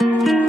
À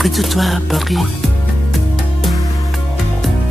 près de toi à Paris,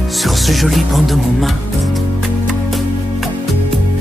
sur ce joli banc de Montmartre.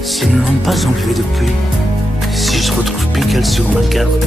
S'ils ne l'ont pas enlevé depuis, si je retrouve Pigalle sur ma carte,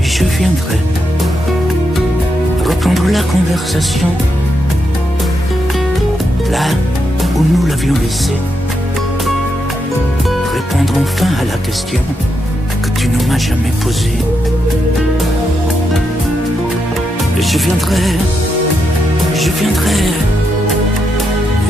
je viendrai reprendre la conversation là où nous l'avions laissée. Répondre enfin à la question que tu ne m'as jamais posée. Je viendrai, je viendrai,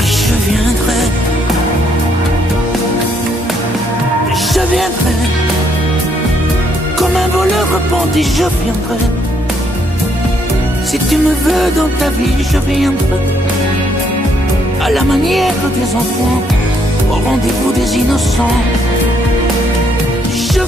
je viendrai. Je viendrai, comme un voleur repenti, je viendrai. Si tu me veux dans ta vie, je viendrai. À la manière des enfants, au rendez-vous des innocents.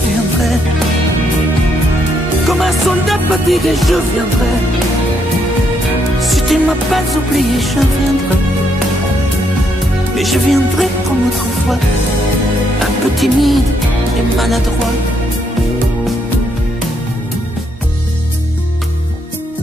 Je viendrai, comme un soldat fatigué, je viendrai. Si tu ne m'as pas oublié, je viendrai. Mais je viendrai comme autrefois un peu timide et maladroit.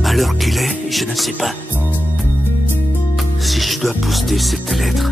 À l'heure qu'il est, je ne sais pas si je dois poster cette lettre.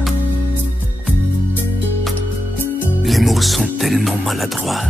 Les mots sont tellement maladroits.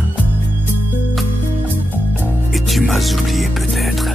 Tu m'as oublié peut-être.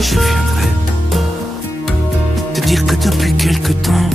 Je viendrai te dire que depuis quelque temps,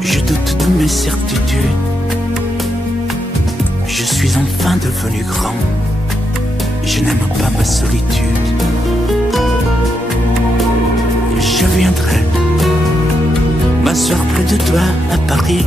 je doute de mes certitudes. Je suis enfin devenu grand. Je n'aime pas ma solitude. Je viendrai m'asseoir près de toi à Paris,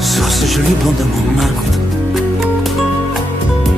sur ce joli banc de Montmartre.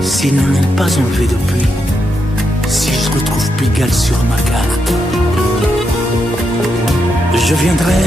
S'ils ne l'ont pas enlevé depuis, si je retrouve Pigalle sur ma carte. Je viendrai,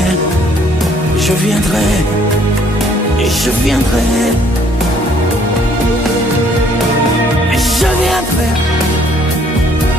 je viendrai, et je viendrai. Je viendrai,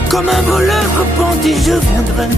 comme un voleur repenti, je viendrai.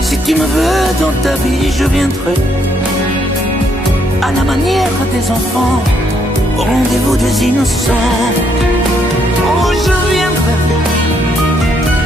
Si tu me veux dans ta vie, je viendrai. À la manière des enfants, au rendez-vous des innocents. Oh, je viendrai,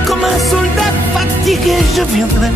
comme un soldat fatigué, je viendrai.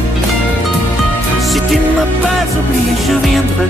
Si tu ne m'as pas oublié, je viendrai.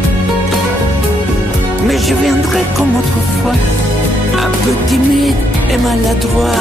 Mais je viendrai comme autrefois, un peu timide et maladroit.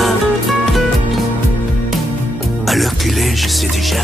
À l'heure qu'il est, je sais déjà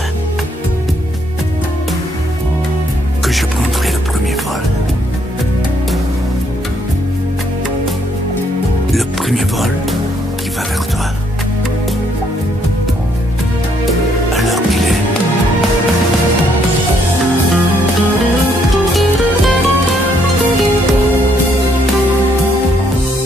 Alors qu'il est.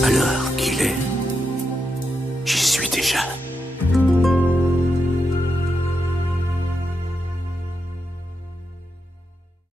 Alors qu'il est. J'y suis déjà.